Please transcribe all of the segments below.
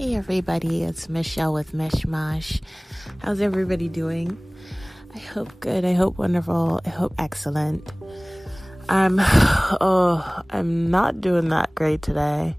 Hey everybody, it's Michelle with Mishmash. How's everybody doing? I hope good. I hope wonderful. I hope excellent. I'm oh, I'm not doing that great today.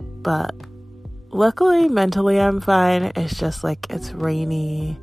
But luckily mentally I'm fine. It's just like it's rainy.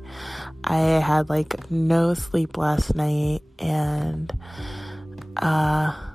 I had like no sleep last night and uh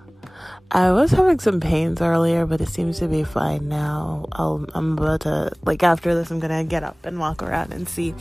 I was having some pains earlier, but it seems to be fine now. I'll, I'm about to, like, after this, I'm gonna get up and walk around and see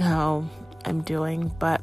how I'm doing. But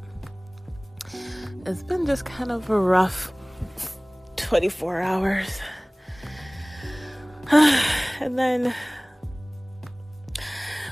it's been just kind of a rough 24 hours. and then,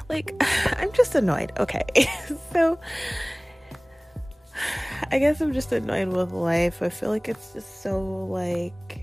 like, I'm just annoyed. Okay. so, I guess I'm just annoyed with life. I feel like it's just so like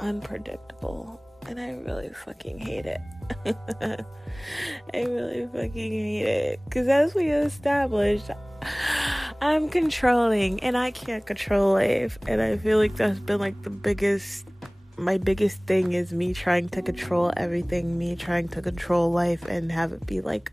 unpredictable and I really fucking hate it. I really fucking hate it cuz as we established I'm controlling and I can't control life and I feel like that's been like the biggest my biggest thing is me trying to control everything, me trying to control life and have it be like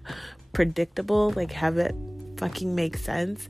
predictable, like have it fucking make sense.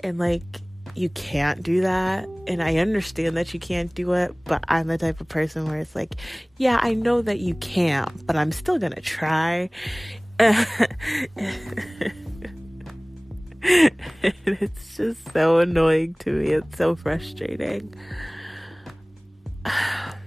And like, you can't do that. And I understand that you can't do it, but I'm the type of person where it's like, yeah, I know that you can't, but I'm still gonna try. it's just so annoying to me. It's so frustrating.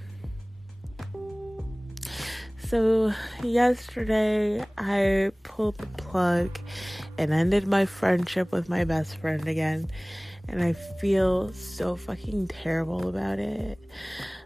So, yesterday I pulled the plug and ended my friendship with my best friend again. And I feel so fucking terrible about it.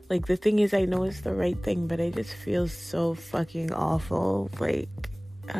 Like, the thing is, I know it's the right thing, but I just feel so fucking awful. Like,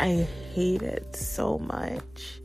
I hate it so much.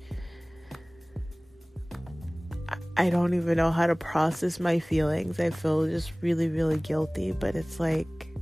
I don't even know how to process my feelings. I feel just really, really guilty, but it's like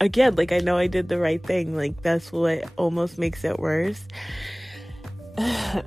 again, like I know I did the right thing. Like that's what almost makes it worse. but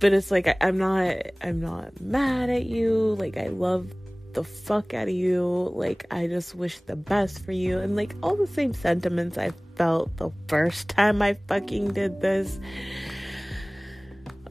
it's like I, am not I'm not mad at you. Like I love the fuck out of you. Like I just wish the best for you. And like all the same sentiments I felt the first time I fucking did this.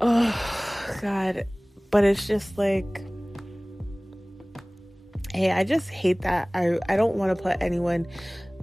Oh god. But it's just like hey, I just hate that. I, I don't want to put anyone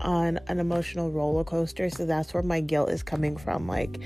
on an emotional roller coaster. So that's where my guilt is coming from. Like,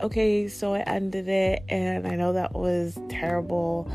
okay, so I ended it, and I know that was terrible,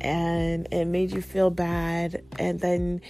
and it made you feel bad, and then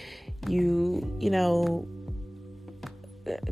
you, you know,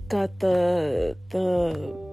got the the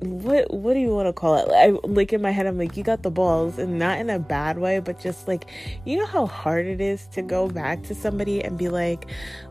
what what do you want to call it? I like in my head I'm like you got the balls and not in a bad way, but just like you know how hard it is to go back to somebody and be like,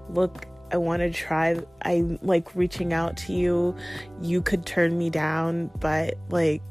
"Look, I want to try I'm like reaching out to you. You could turn me down, but like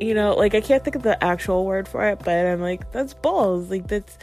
you know, like I can't think of the actual word for it, but I'm like that's balls. Like that's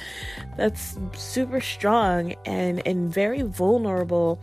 that's super strong and and very vulnerable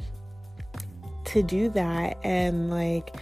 to do that and like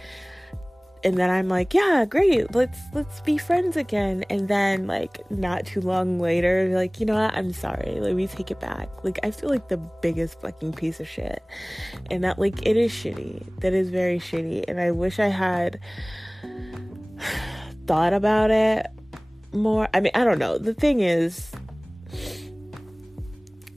and then I'm like, yeah, great, let's let's be friends again. And then like not too long later, like, you know what, I'm sorry, let me take it back. Like I feel like the biggest fucking piece of shit. And that like it is shitty. That is very shitty. And I wish I had thought about it more. I mean, I don't know. The thing is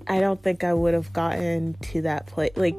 I don't think I would have gotten to that place like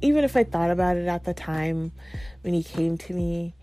even if I thought about it at the time when he came to me,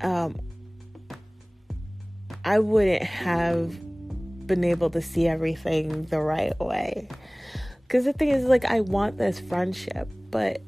um, I wouldn't have been able to see everything the right way. Because the thing is, like, I want this friendship, but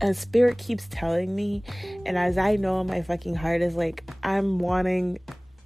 a spirit keeps telling me, and as I know in my fucking heart, is like, I'm wanting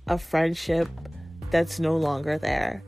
a friendship that's no longer there.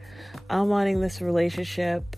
I'm wanting this relationship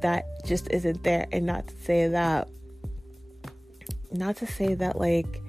that just isn't there. And not to say that, not to say that, like,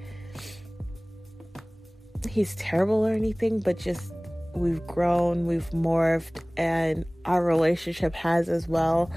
he's terrible or anything, but just we've grown, we've morphed, and our relationship has as well.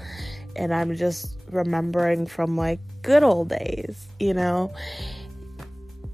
And I'm just remembering from like good old days, you know?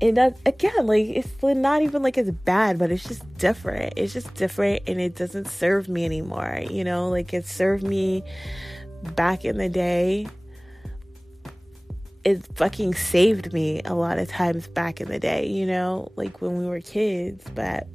and that again like it's not even like it's bad but it's just different it's just different and it doesn't serve me anymore you know like it served me back in the day it fucking saved me a lot of times back in the day you know like when we were kids but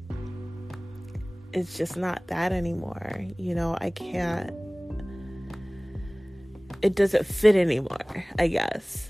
it's just not that anymore you know i can't it doesn't fit anymore i guess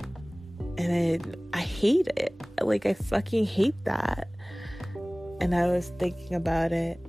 and it, I hate it. Like I fucking hate that. And I was thinking about it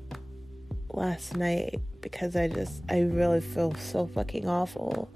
last night because I just I really feel so fucking awful.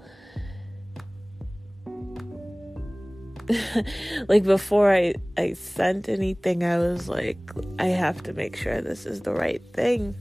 like before I I sent anything I was like I have to make sure this is the right thing.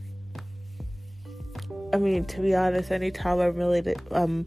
I mean, to be honest, anytime I'm really um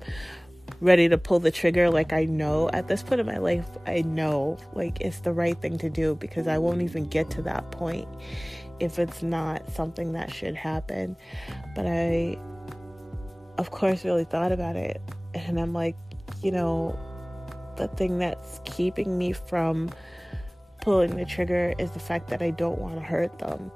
ready to pull the trigger like I know at this point in my life I know like it's the right thing to do because I won't even get to that point if it's not something that should happen but I of course really thought about it and I'm like you know the thing that's keeping me from pulling the trigger is the fact that I don't want to hurt them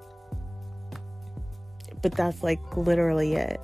but that's like literally it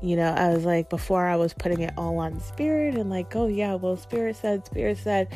you know, I was like, before I was putting it all on spirit and like, oh yeah, well, spirit said, spirit said.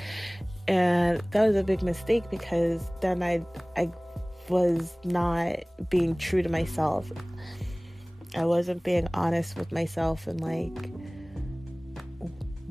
And that was a big mistake because then I, I was not being true to myself. I wasn't being honest with myself and like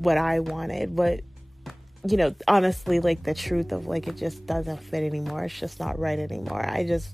what I wanted, what, you know, honestly, like the truth of like it just doesn't fit anymore. It's just not right anymore. I just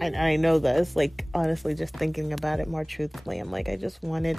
I, I know this, like honestly, just thinking about it more truthfully, I'm like, I just wanted,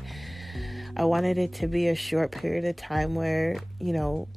I wanted it to be a short period of time where, you know,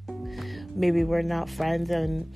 maybe we're not friends and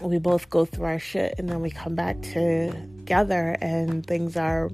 we both go through our shit and then we come back together and things are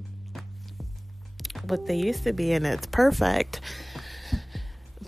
what they used to be and it's perfect.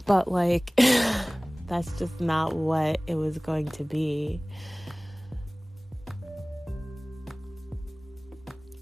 But like, that's just not what it was going to be.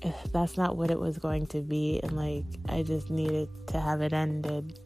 that's not what it was going to be and like I just needed to have it ended.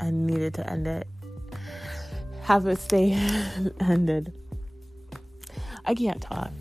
I needed to end it. Have it stay ended. I can't talk.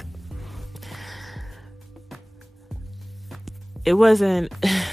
It wasn't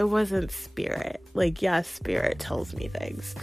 it wasn't spirit. Like yeah, spirit tells me things.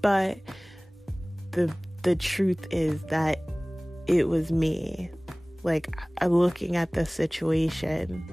But the the truth is that it was me like I'm looking at the situation,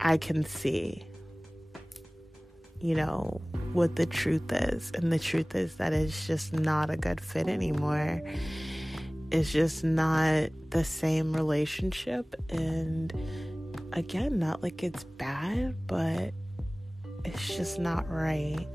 I can see, you know, what the truth is. And the truth is that it's just not a good fit anymore. It's just not the same relationship. And again, not like it's bad, but it's just not right.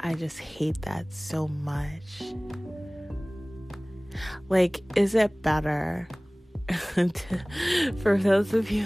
I just hate that so much. Like, is it better for those of you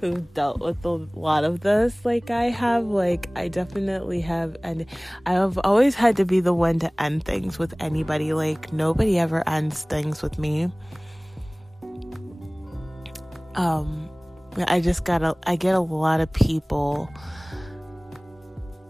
who've dealt with a lot of this, like I have, like, I definitely have, and I have always had to be the one to end things with anybody. Like, nobody ever ends things with me. Um, I just got a, I get a lot of people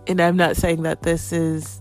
and I'm not saying that this is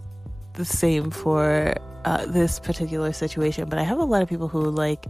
the same for uh, this particular situation, but I have a lot of people who like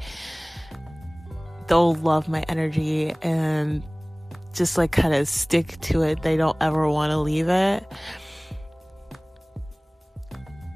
they'll love my energy and just like kind of stick to it. They don't ever want to leave it.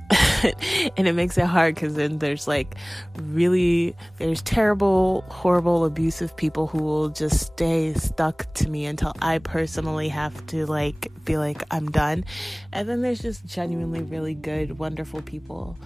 and it makes it hard because then there's like really there's terrible horrible abusive people who will just stay stuck to me until i personally have to like be like i'm done and then there's just genuinely really good wonderful people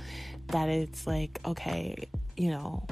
that it's like okay you know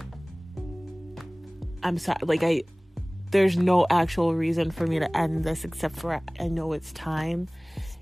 i'm sorry like i there's no actual reason for me to end this except for i know it's time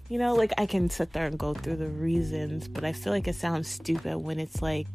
you know, like I can sit there and go through the reasons, but I feel like it sounds stupid when it's like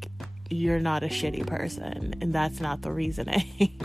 you're not a shitty person and that's not the reasoning.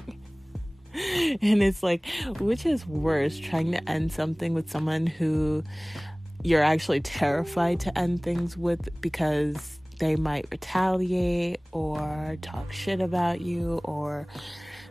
and it's like, which is worse, trying to end something with someone who you're actually terrified to end things with because they might retaliate or talk shit about you or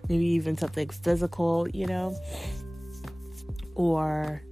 maybe even something physical, you know? Or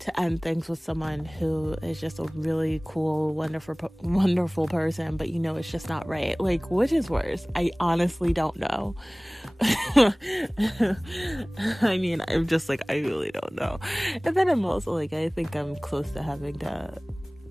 to end things with someone who is just a really cool, wonderful, wonderful person, but you know it's just not right. Like, which is worse? I honestly don't know. I mean, I'm just like, I really don't know. And then I'm also like, I think I'm close to having to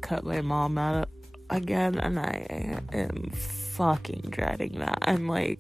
cut my mom out again, and I am fucking dreading that. I'm like,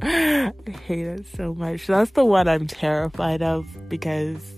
I hate it so much. That's the one I'm terrified of because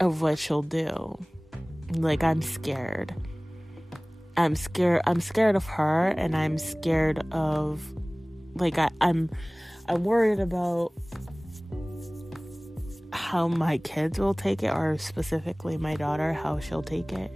of what she'll do. Like I'm scared. I'm scared I'm scared of her and I'm scared of like I, I'm I'm worried about how my kids will take it or specifically my daughter how she'll take it.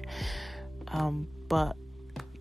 Um but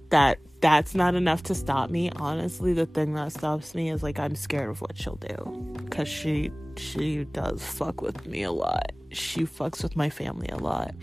that that's not enough to stop me. Honestly, the thing that stops me is like I'm scared of what she'll do cuz she she does fuck with me a lot. She fucks with my family a lot.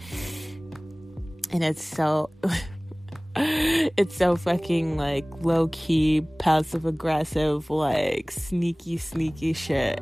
And it's so it's so fucking like low key, passive aggressive, like sneaky sneaky shit.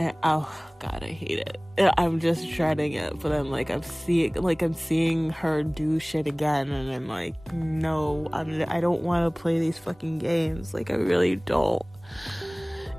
And, oh god, I hate it. I'm just dreading it, but I'm like I'm seeing like I'm seeing her do shit again, and I'm like, no, I'm I don't want to play these fucking games. Like I really don't.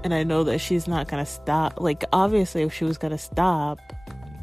And I know that she's not gonna stop. Like obviously, if she was gonna stop,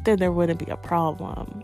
then there wouldn't be a problem.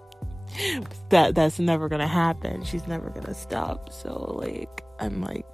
that that's never gonna happen. She's never gonna stop. So like I'm like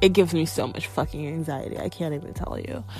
it gives me so much fucking anxiety. I can't even tell you.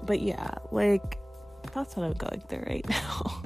But yeah, like that's what I'm going through right now.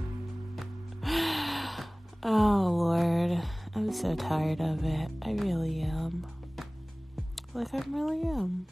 oh Lord, I'm so tired of it. I really am. Like I really am.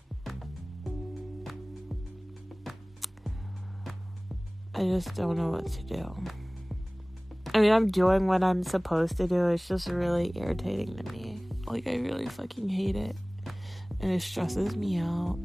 I just don't know what to do. I mean, I'm doing what I'm supposed to do. It's just really irritating to me. Like, I really fucking hate it. And it stresses me out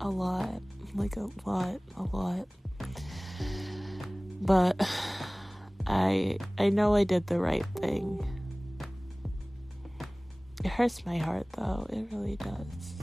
a lot. Like, a lot, a lot. But I I know I did the right thing. It hurts my heart though. It really does.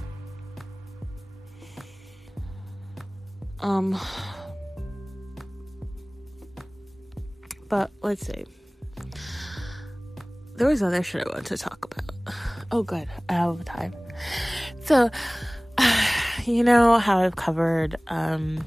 Um but let's see there was other shit I wanted to talk about. Oh, good. I have time. So, you know how I've covered um,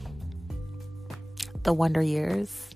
the Wonder Years?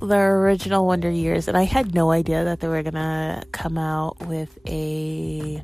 The original Wonder Years, and I had no idea that they were gonna come out with a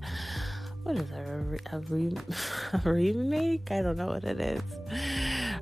what is it, a, a, re- a remake? I don't know what it is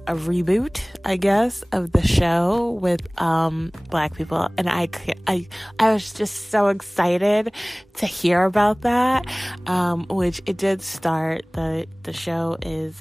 a reboot, I guess, of the show with um, black people, and I I I was just so excited to hear about that. Um, which it did start. the The show is.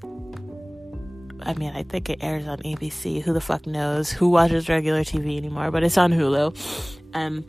I mean, I think it airs on ABC. Who the fuck knows? Who watches regular TV anymore? But it's on Hulu. Um,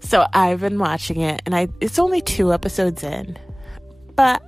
so I've been watching it, and I it's only two episodes in, but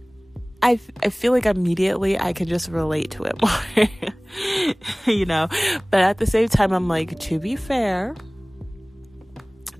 I, I feel like immediately I can just relate to it more, you know. But at the same time, I'm like, to be fair,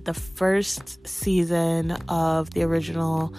the first season of the original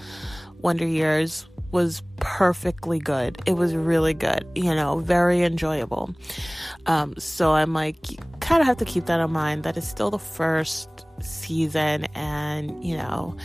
Wonder Years was perfectly good. It was really good, you know, very enjoyable. Um, so I'm like, you kind of have to keep that in mind that it's still the first season and, you know,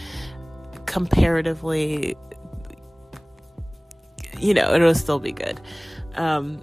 comparatively you know, it'll still be good. Um,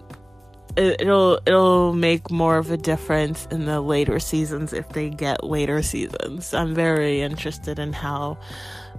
it, will it'll make more of a difference in the later seasons if they get later seasons. I'm very interested in how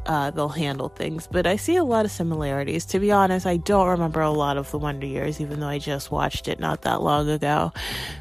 uh, they'll handle things, but I see a lot of similarities. To be honest, I don't remember a lot of the Wonder Years, even though I just watched it not that long ago.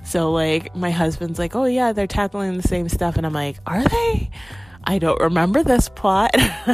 So like, my husband's like, "Oh yeah, they're tackling the same stuff," and I'm like, "Are they?" I don't remember this plot.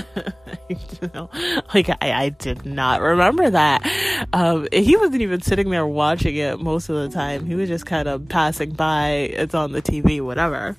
like I, I did not remember that. Um, he wasn't even sitting there watching it most of the time. He was just kind of passing by. It's on the TV, whatever.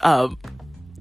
Um,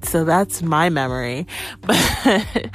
so that's my memory, but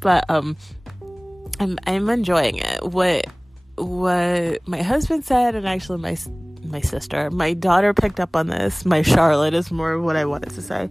but um, I'm I'm enjoying it. What what my husband said, and actually my my sister. My daughter picked up on this. My Charlotte is more of what I wanted to say.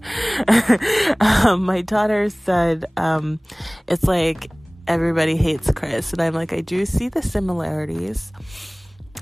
um, my daughter said um, it's like everybody hates Chris, and I'm like, I do see the similarities.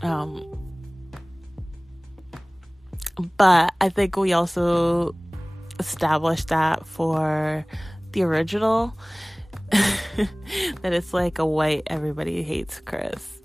Um, but I think we also established that for the original that it's like a white everybody hates Chris.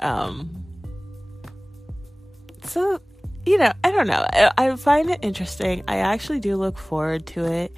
Um, so you know, I don't know. I, I, find it interesting. I actually do look forward to it.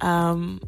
Um,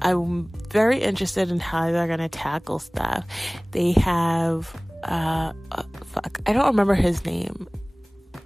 I'm very interested in how they're gonna tackle stuff. They have uh, uh fuck, I don't remember his name.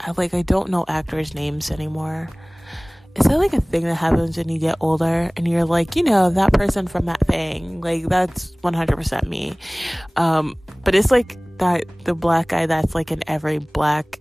I like I don't know actors' names anymore. Is that like a thing that happens when you get older and you're like, you know, that person from that thing? Like that's 100% me. Um, but it's like that the black guy that's like in every black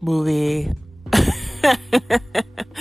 movie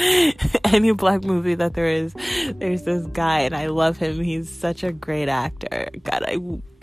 any black movie that there is, there's this guy, and I love him. He's such a great actor. God, I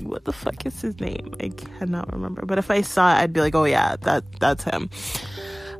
what the fuck is his name? I cannot remember. But if I saw it, I'd be like, oh yeah, that that's him.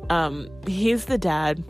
Um, he's the dad,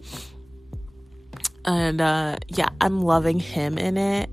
and uh, yeah, I'm loving him in it,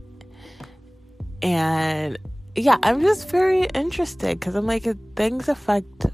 and yeah, I'm just very interested because I'm like things affect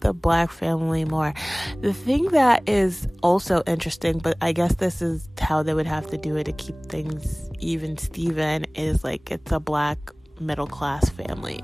the black family more. The thing that is also interesting, but I guess this is how they would have to do it to keep things even Steven is like it's a black middle class family.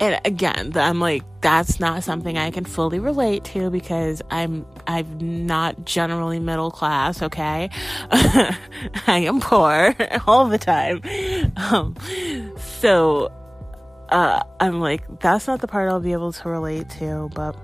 And again, I'm like that's not something I can fully relate to because I'm I'm not generally middle class, okay? I am poor all the time. Um, so uh, I'm like, that's not the part I'll be able to relate to, but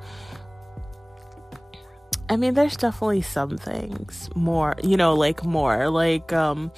I mean, there's definitely some things more, you know, like more, like, um,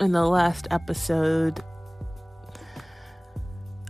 in the last episode,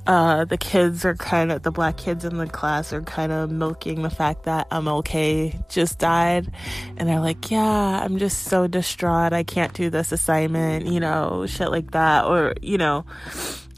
uh, the kids are kind of, the black kids in the class are kind of milking the fact that MLK just died. And they're like, yeah, I'm just so distraught. I can't do this assignment, you know, shit like that. Or, you know,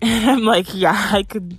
and I'm like, yeah, I could,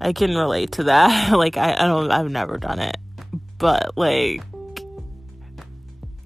I can relate to that. like, I, I don't, I've never done it, but like,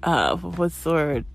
uh, what's word?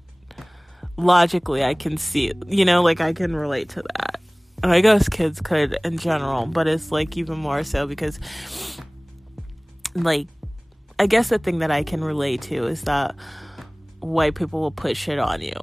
Logically, I can see you know, like I can relate to that. And I guess kids could in general, but it's like even more so because, like, I guess the thing that I can relate to is that white people will put shit on you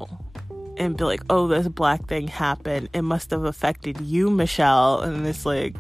and be like, oh, this black thing happened. It must have affected you, Michelle. And it's like,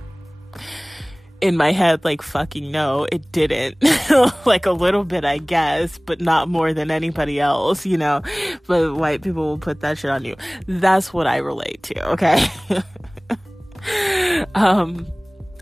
in my head, like, fucking no, it didn't. like, a little bit, I guess, but not more than anybody else, you know? But white people will put that shit on you. That's what I relate to, okay? um,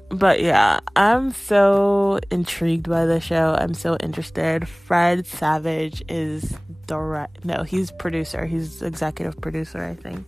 but yeah, I'm so intrigued by the show. I'm so interested. Fred Savage is direct. No, he's producer. He's executive producer, I think.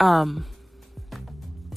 Um,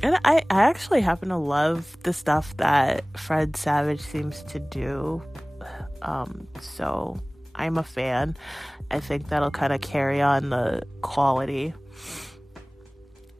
and I, I actually happen to love the stuff that Fred Savage seems to do. Um, so I'm a fan. I think that'll kind of carry on the quality.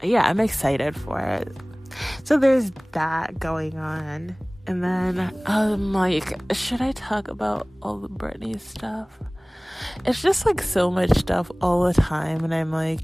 Yeah, I'm excited for it. So there's that going on. And then I'm like, should I talk about all the Britney stuff? It's just like so much stuff all the time. And I'm like,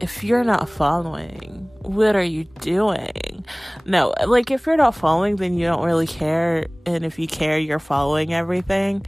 if you're not following, what are you doing? No, like if you're not following, then you don't really care. And if you care, you're following everything.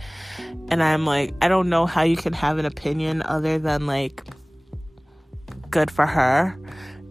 And I'm like, I don't know how you can have an opinion other than like, good for her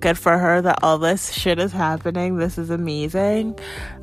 good for her that all this shit is happening. This is amazing.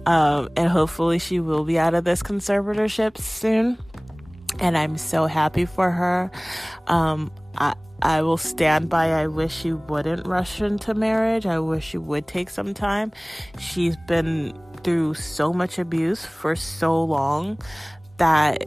Um, and hopefully she will be out of this conservatorship soon. And I'm so happy for her. Um, I, I will stand by. I wish she wouldn't rush into marriage. I wish she would take some time. She's been through so much abuse for so long that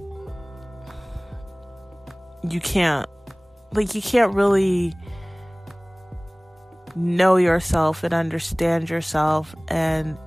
you can't, like, you can't really know yourself and understand yourself and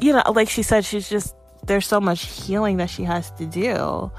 you know like she said she's just there's so much healing that she has to do.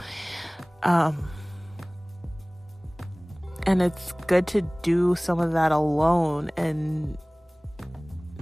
Um and it's good to do some of that alone and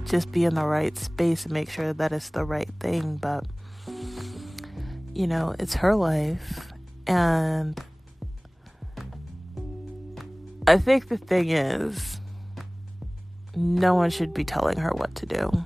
just be in the right space and make sure that it's the right thing. But you know it's her life. And I think the thing is, no one should be telling her what to do.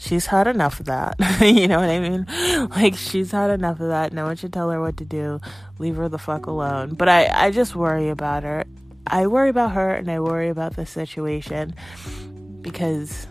She's had enough of that. you know what I mean? Like, she's had enough of that. No one should tell her what to do. Leave her the fuck alone. But I, I just worry about her. I worry about her and I worry about the situation because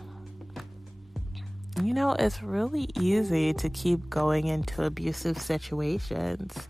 you know, it's really easy to keep going into abusive situations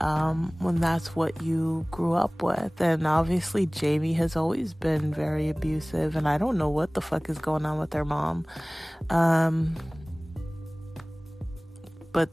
um, when that's what you grew up with. And obviously, Jamie has always been very abusive, and I don't know what the fuck is going on with their mom. Um, but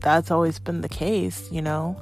that's always been the case, you know?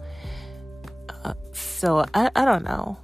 Uh, so I, I don't know.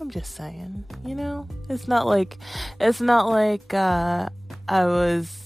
I'm just saying, you know, it's not like it's not like uh, I was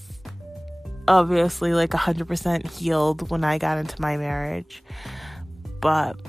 obviously like 100% healed when I got into my marriage, but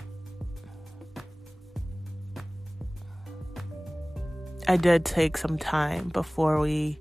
I did take some time before we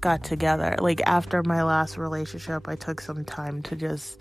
got together. Like after my last relationship, I took some time to just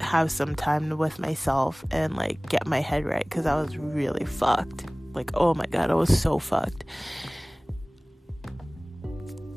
have some time with myself and like get my head right because I was really fucked. Like, oh my god, I was so fucked.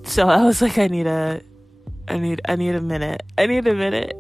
So I was like, I need a, I need, I need a minute. I need a minute,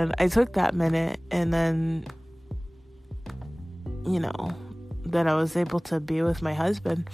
and I took that minute, and then, you know, that I was able to be with my husband.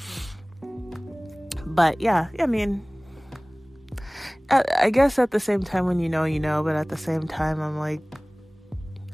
But yeah, I mean, I guess at the same time, when you know, you know, but at the same time, I'm like,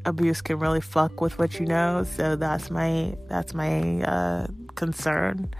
abuse can really fuck with what you know. So that's my that's my uh, concern.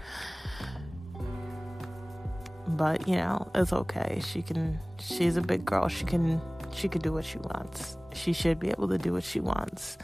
But you know, it's okay. She can. She's a big girl. She can. She can do what she wants. She should be able to do what she wants.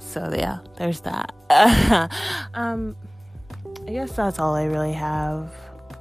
So yeah, there's that. um, I guess that's all I really have.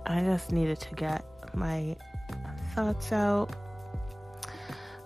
I just needed to get my thoughts out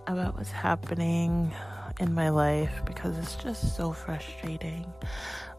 about what's happening in my life because it's just so frustrating.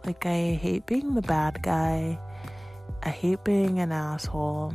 Like, I hate being the bad guy, I hate being an asshole.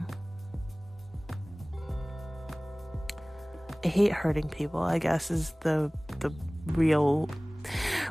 Hate hurting people, I guess is the the real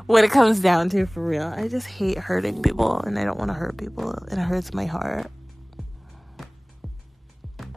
what it comes down to for real. I just hate hurting people and I don't want to hurt people it hurts my heart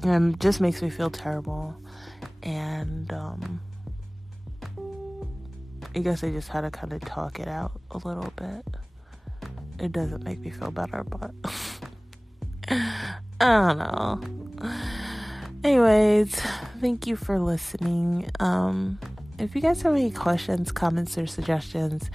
and just makes me feel terrible. And um, I guess I just had to kind of talk it out a little bit. It doesn't make me feel better, but I don't know. Anyways, thank you for listening. Um, if you guys have any questions, comments, or suggestions,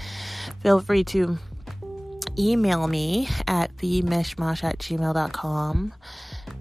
feel free to email me at themishmash at gmail.com.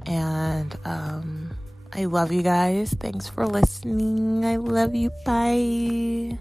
And um, I love you guys. Thanks for listening. I love you. Bye.